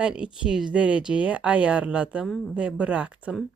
Ben 200 dereceye ayarladım ve bıraktım.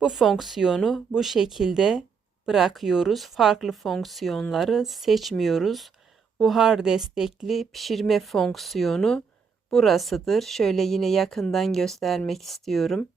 Bu fonksiyonu bu şekilde bırakıyoruz. Farklı fonksiyonları seçmiyoruz. Buhar destekli pişirme fonksiyonu burasıdır. Şöyle yine yakından göstermek istiyorum.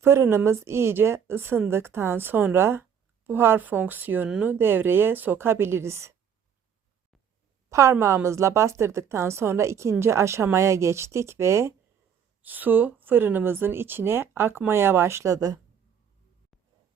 Fırınımız iyice ısındıktan sonra buhar fonksiyonunu devreye sokabiliriz. Parmağımızla bastırdıktan sonra ikinci aşamaya geçtik ve su fırınımızın içine akmaya başladı.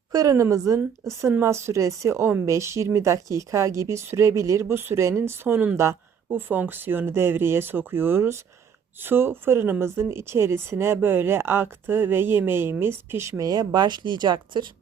Fırınımızın ısınma süresi 15-20 dakika gibi sürebilir. Bu sürenin sonunda bu fonksiyonu devreye sokuyoruz. Su fırınımızın içerisine böyle aktı ve yemeğimiz pişmeye başlayacaktır.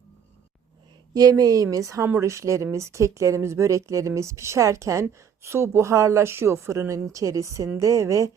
Yemeğimiz, hamur işlerimiz, keklerimiz, böreklerimiz pişerken su buharlaşıyor fırının içerisinde ve